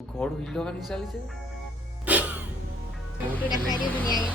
ঘৰটো হিল লগা নিচিনা লাগিছে মুখটো দেখাই দিওঁ ধুনীয়াকৈ।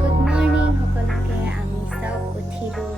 গুড মৰ্ণিং সকলোকে আমি চব উঠিলোঁ।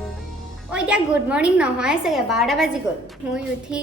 অঁ এতিয়া গুড মৰ্ণিং নহয় চাগে বাৰটা বাজি গ'ল। শুই উঠি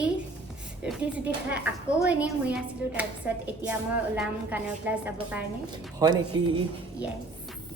ৰুটি চুটি খাই আকৌ এনেই শুই আছিলোঁ তাৰপিছত এতিয়া মই ওলাম কাণৰ ক্লাছ যাবৰ কাৰণে। হয় নেকি?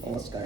নমস্কাৰ।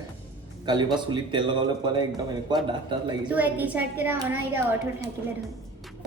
কালিৰ পৰা চুলিত তেল লগাবলৈ পোৱা নাই একদম এনেকুৱা ডাঠ ডাঠ লাগিছে। তোৰ এই টি চাৰ্টকেইটা অনা এতিয়া অৰ্থ থাকিলে ধৰ।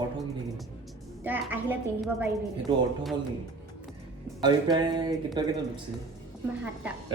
অৰ্থ কি নেকি? তই আহিলে পিন্ধিব পাৰিবি। সেইটো অৰ্থ হ'ল নেকি? আমি প্ৰায় কেতিয়া কেইটাত উঠিছিলোঁ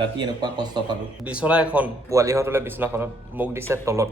ৰাতি এনেকুৱা কষ্ট পালোঁ। বিচনা এখন পোৱালিহঁত হ'লে বিচনাখনত মোক দিছে তলত।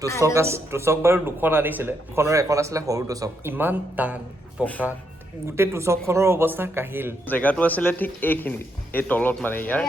টুচক আছ টুচক বাৰু দুখন আনিছিলে দুখনৰ এখন আছিলে সৰু টুচক ইমান টান পকা। গোটেই টুচকখনৰ অৱস্থা কাহিল। জেগাটো আছিলে ঠিক এইখিনিত এই তলত মানে ইয়াৰ।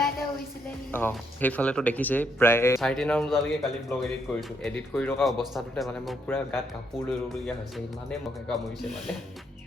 অঁ সেইফালেতো দেখিছেই প্ৰায় চাৰে তিনিটামান বজালৈকে কালি ব্লগ এডিট কৰিছোঁ। এডিট কৰি থকা অৱস্থাটোতে মানে মোৰ পূৰা গাত কাপোৰ লৈ ল'বলগীয়া হৈছে ইমানেই মহে কামুৰিছে মানে।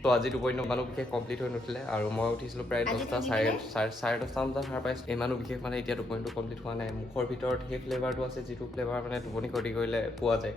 তো আজি টোপনি মানুহ বিশেষ কমপ্লিট হৈ নুঠিলে আৰু মই উঠিছিলোঁ প্ৰায় দহটা চাৰে? চাৰে চাৰে দহটামান বজাত সাৰ পাইছোঁ। এই মানুহ বিশেষ মানে এতিয়া টোপনিটো কমপ্লিট হোৱা নাই। মুখৰ ভিতৰত সেই ফ্লেভাৰটো আছে যিটো ফ্লেভাৰ মানে টোপনি ক্ষতি কৰিলে পোৱা যায়।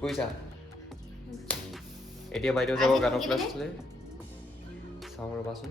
বুজিছা? এতিয়া বাইদেউ যাব গানৰ? ক্লাছলৈ চাওঁ ৰ'বাচোন।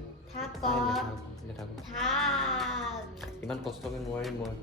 ইমান কষ্টকৈ নোৱাৰিম মই।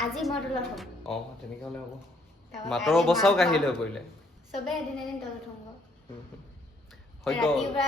আজি মই তোলত হ'ম অঁ তেনেকৈ হ'লে হ'ব। মাতৰ অৱস্থাও কাঢ়ি লৈ পৰিলে। চবেই এদিন এদিন তলত হ'ম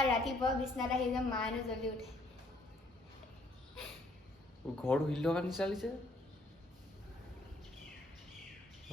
ৰাতিপুৱা বিচনাত আহি যাম মা এনো উঠে। ঘৰ শুই লগা নিচিনা লাগিছে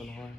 নহয়।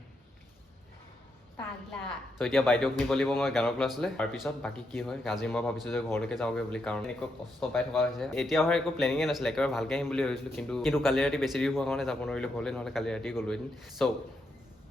পাগলা। তো এতিয়া বাইদেউক নিব লাগিব মই গানৰ ক্লাছলৈ তাৰপিছত বাকী কি হয় আজি মই ভাবিছোঁ যে ঘৰলৈকে যাওঁগৈ বুলি কাৰণ একো কষ্ট পাই থকা হৈছে। এতিয়া হয় একো প্লেনিঙে নাছিলে একেবাৰে ভালকৈ আহিম বুলি ভাবিছিলোঁ কিন্তু কিন্তু কালি ৰাতি বেছি দেৰি হোৱা কাৰণে যাব নোৱাৰিলোঁ ঘৰলৈ নহ'লে কালি ৰাতি গ'লো এদিন। চ'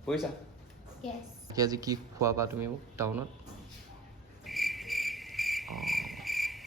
বুজিছা? আজি কি খোৱাবা তুমি মোক টাউনত? অঁ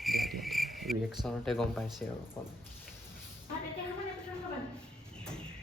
দিয়া দিয়া দিয়া। ৰিয়েকশ্যনতে গম পাইছে আৰু অকণ।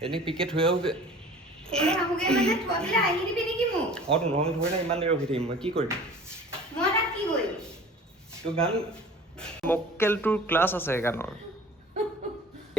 এনেই পিকে থৈ আহোগৈ। এই আহোগে থৈ পেলাই আহি দিবি নেকি মোক অঁ তো নহ'লে ধৰি নাই ইমান দেৰি ৰখি থাকিম মই কি কৰিম? তোৰ গান কি তোৰ ক্লাছ আছে গানৰ।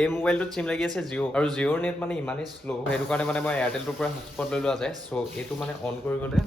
এই মোবাইলটোত চিম লাগি আছে জিঅ' আৰু জিঅ'ৰ নেট মানে ইমানেই শ্ল' সেইটো কাৰণে মানে মই এয়াৰটেলটোৰ পৰা হটস্পট লৈ লোৱা যায়। চ' এইটো মানে অন কৰি গ'লে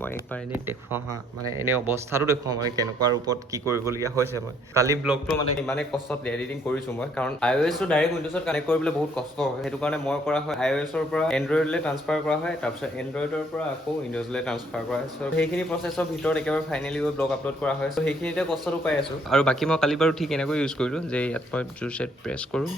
মই একবাৰ এনেই দেখুৱাওঁ হা মানে এনেই অৱস্থাটো দেখুৱাওঁ মানে কেনেকুৱা ৰূপত কি কৰিবলগীয়া হৈছে মই। কালি ব্লগটো মানে ইমানেই কষ্টত এডিটিং কৰিছোঁ মই কাৰণ আই অ' এছটো ডাইৰেক্ট উইণ্ডোজত কানেক্ট কৰিবলৈ বহুত কষ্ট হয়। সেইটো কাৰণে মই কৰা হয় আই অ' এছৰ পৰা এণ্ড্ৰইডলৈ ট্ৰান্সফাৰ কৰা হয় তাৰপিছত এণ্ড্ৰইডৰ পৰা আকৌ উইণ্ডোজলৈ ট্ৰান্সফাৰ কৰা হয়। চ' সেইখিনি প্ৰচেছৰ ভিতৰত একেবাৰে ফাইনেলি গৈ ব্লগ আপলোড কৰা হয়। চ' সেইখিনিতে কষ্টটো পাই আছোঁ। আৰু বাকী মই কালি বাৰু ঠিক এনেকৈ ইউজ কৰিলোঁ যে ইয়াত মই জোৰ ছেট প্ৰেছ কৰোঁ।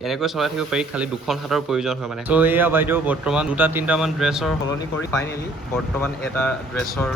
এনেকৈ চলাই থাকিব পাৰি খালি দুখন হাতৰ প্ৰয়োজন হয় মানে। ত' এয়া বাইদেউ বৰ্তমান দুটা তিনিটামান ড্ৰেছৰ সলনি কৰি ফাইনেলি বৰ্তমান এটা ড্ৰেছৰ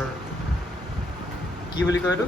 কি বুলি কয় এইটো?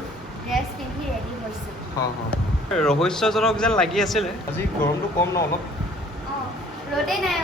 ৰহস্যজনক যেন লাগি আছিলে আজি গৰমটো কম ন অলপ?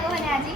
মানে আজি।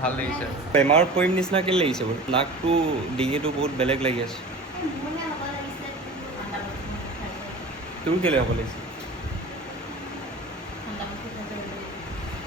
ভালো লাগিছে। বেমাৰত পৰিম নিচিনা কেলে লাগিছে বাৰু? নাকটো ডিঙিটো বহুত বেলেগ লাগি আছে। তোৰ কেলে হ'ব লাগিছে?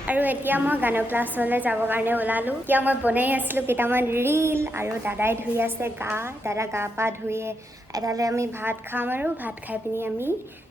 আৰু এতিয়া মই গানৰ ক্লাছলৈ যাবৰ কাৰণে ওলালোঁ। এতিয়া মই বনাই আছিলোঁ কেইটামান ৰীল আৰু দাদাই ধুই আছে গা দাদা গা পা ধুয়ে এডালে আমি ভাত খাম আৰু ভাত খাই পিনি আমি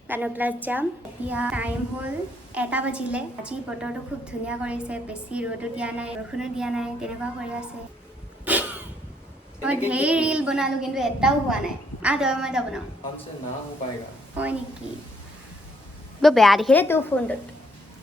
গানৰ ক্লাছ যাম। এতিয়া টাইম হ'ল এটা বাজিলে। আজি বতৰটো খুব ধুনীয়া কৰিছে বেছি ৰ'দো দিয়া নাই বৰষুণো দিয়া নাই তেনেকুৱা কৰি আছে। মই ঢেৰ ৰীল বনালোঁ কিন্তু এটাও হোৱা নাই। আহ তই মই যাব বনাওঁ হয় নেকি? বৰ বেয়া দেখিলে তোৰ ফোনটোত।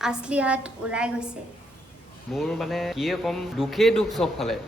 হাত ওলাই গৈছে। মোৰ মানে কিয়ে ক'ম দুখেই দুখ চব ফালে।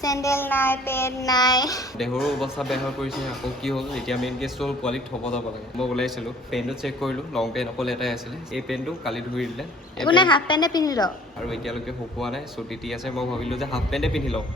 চেণ্ডেল নাই পেণ্ট নাই। দেহৰো অৱস্থা বেয়া হৈ পৰিছে আকৌ কি হ'ল এতিয়া মেইন কেছটো হ'ল পোৱালিক থ'ব যাব লাগে। মই ওলাইছিলোঁ পেণ্টটো চেক কৰিলোঁ লং পেণ্ট অকল এটাই আছিলে এই পেণ্টটো কালি ধুই দিলে। একো নাই হাফ পেণ্টে পিন্ধি ল আৰু এতিয়ালৈকে শুকোৱা নাই চ' তিতি আছে মই ভাবিলোঁ যে হাফ পেণ্টে পিন্ধি লওঁ।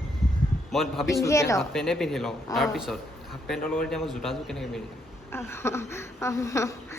মই ভাবিছোঁ যে হাফ পেণ্টে পিন্ধি লওঁ। তাৰপিছত হাফ পেণ্টৰ লগত এতিয়া মই জোতাযোৰ কেনেকৈ পিন্ধিম?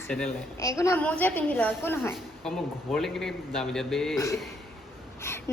চেণ্ডেল নাই একো নহয় মোৰ যে পিন্ধি ল একো নহয়। অঁ মই ঘৰলৈ কেনেকৈ যাম এতিয়া বে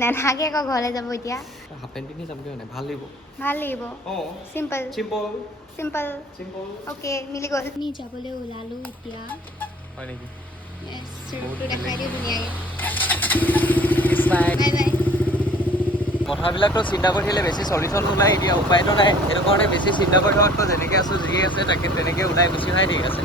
নাথাকে আকৌ ঘৰলৈ যাব এতিয়া। হাফ পেণ্ট পিন্ধি যামগৈ মানে? ভাল লাগিব। ভাল লাগিব। অঁ simple simple simple simple okay মিলি গ'ল। আমি যাবলৈ ওলালোঁ এতিয়া। হয় নেকি? দেখাই দিওঁ ধুনীয়াকৈ। বাই বাই কথাবিলাকতো চিন্তা কৰি থাকিলে বেছি চলিউশ্যন নোলায় এতিয়া উপায়তো নাই। সেইটো কাৰণে বেছি চিন্তা কৰি থকাতকৈ যেনেকৈ আছোঁ যি আছে তাকে তেনেকৈ ওলাই গুচি অহাই ঠিক আছে।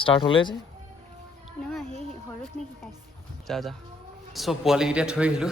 ষ্টাৰ্ট হ'লে যে যা। যা চব পোৱালিকেইটা থৈ আহিলোঁ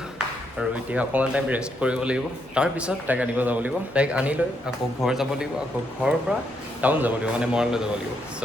আৰু এতিয়া অকণমান টাইম ৰেষ্ট কৰিব লাগিব। তাৰপিছত তাইক আনিব যাব লাগিব। তাইক আনি লৈ আকৌ ঘৰ যাব লাগিব। আকৌ ঘৰৰ পৰা টাউন যাব লাগিব মানে মৰাণলৈ যাব লাগিব। চ'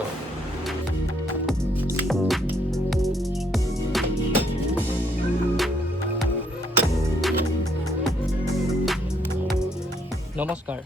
নমস্কাৰ।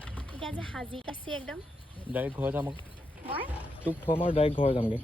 তোক থম আৰু ডাইৰেক্ট ঘৰ যামগৈ।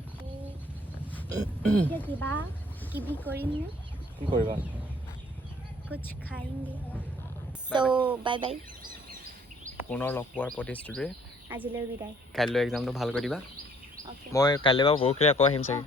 কিবা কিবি পুনৰ লগ পোৱাৰ প্ৰতিশ্ৰুতিৰে কাইলৈ এক্সামটো ভালকৈ দিবা। মই কাইলৈ বাৰু পৰহিলৈ আকৌ আহিম চাগে।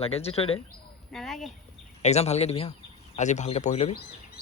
লাগেজ দি থৈ দে। নালাগে। এক্সাম ভালকৈ দিবি হা। আজি ভালকৈ পঢ়ি ল'বি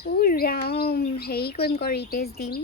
ও ৰাম হেৰি কৰিম আকৌ ৰিটেষ্ট দিম।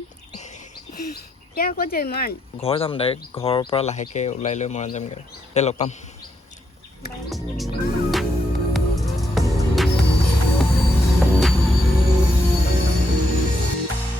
এতিয়া ক'ত যাম ইমান ঘৰ যাম ডাইৰেক্ট ঘৰৰ পৰা লাহেকৈ ওলাই লৈ মৰাণ যামগৈ। দে লগ পাম।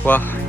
ৱাহ।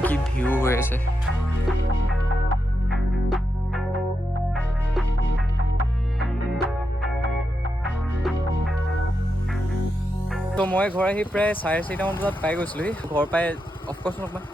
ত' মই ঘৰ আহি প্ৰায় চাৰে চাৰিটামান বজাত পাই গৈছিলোহি। ঘৰ পাই অফক'ৰ্চ অকণমান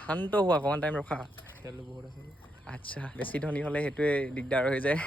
শান্ত হোৱা অকণমান টাইম ৰখা। বহুত আছে। আচ্ছা। বেছি ধনী হ'লে সেইটোৱে দিগদাৰ হৈ যায়।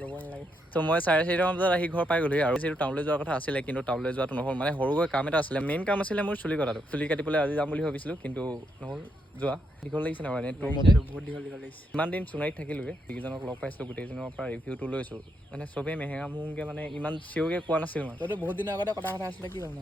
ল'ব নালাগে। ত' মই চাৰে চাৰিটামান বজাত আহি ঘৰ পাই গ'লোহি আৰু। যিহেতু টাউনলৈ যোৱাৰ কথা আছিলে কিন্তু টাউনলৈ যোৱাটো নহ'ল। মানে সৰুকৈ কাম এটা আছিলে। মেইন কাম আছিলে মোৰ চুলি কটাটো। চুলি কাটিবলৈ আজি যাম বুলি ভাবিছিলোঁ কিন্তু নহ'ল যোৱা। দীঘল লাগিছে নাই মানে তোৰ মতে? বহুত দীঘল দীঘল লাগিছে। ইমান দিন সোণাৰীত থাকিলোঁগৈ। যিকেইজনক লগ পাইছিলোঁ গোটেইজনৰ পৰা ৰিভিউটো লৈছোঁ। মানে চবেই মেহেঙা মোহংকৈ মানে ইমান চিঞৰকৈ কোৱা নাছিল মানে। তইতো বহুত দিনৰ আগতে কথা কথা আছিলে কি হ'ল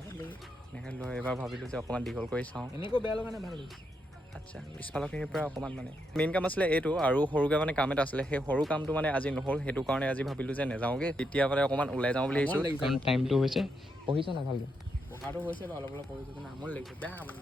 এনেকৈ লৈ এবাৰ ভাবিলোঁ যে অকণমান দীঘল কৰি চাওঁ। এনেকৈ বেয়া লগা নাই ভালো লাগিছে। আচ্ছা পিছফালৰখিনিৰ পৰা অকণমান মানে। মেইন কাম আছিলে এইটো আৰু সৰুকৈ মানে কাম এটা আছিলে। সেই সৰু কামটো মানে আজি নহ'ল সেইটো কাৰণে আজি ভাবিলোঁ যে নাযাওঁগৈ। তেতিয়া মানে অকণমান ওলাই যাওঁ বুলি ভাবিছোঁ। কাৰণ টাইমটো হৈছে। পঢ়িছ নাই ভালকৈ? পঢ়াটো হৈছে বাৰু অলপ অলপ পঢ়িছোঁ কিন্তু আমনি লাগিছে। বেয়া আমনি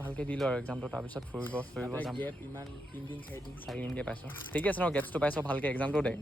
ভালকৈ দিলোঁ আৰু এক্সামটো তাৰপিছত ফুৰিব ফুৰিব যাম। ইমান তিনিদিন চাৰিদিন। চাৰিদিনকৈ পাইছোঁ। ঠিকে আছে ন গেপছটো পাইছ ভালকৈ এক্সামটো দে।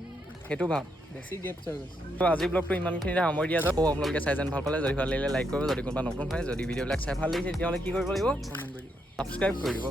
সেইটো ভাব। বেছি গেপ হৈ গৈছে। তো আজি ব্লগটো ইমানখিনিতে সামৰি দিয়া যাওক আপোনালোকে চাই যেন ভাল পালে যদি ভাল লাগিলে লাইক কৰিব যদি কোনোবা নতুন হয় যদি ভিডিঅ'বিলাক চাই ভাল লাগিছে তেতিয়াহ'লে কি কৰিব লাগিব? কমেণ্ট কৰি দিব। ছাবস্ক্ৰাইব কৰি দিব।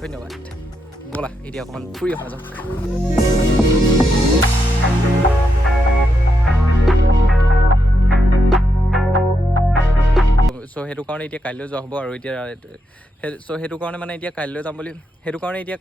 ধন্যবাদ। ব'লা এতিয়া অকণমান ফুৰি অহা যাওক। চ' সেইটো কাৰণে এতিয়া কাইলৈ যোৱা হ'ব আৰু এতিয়া চ' সেইটো কাৰণে মানে এতিয়া কাইলৈ যাম বুলি সেইটো কাৰণে এতিয়া